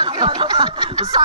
我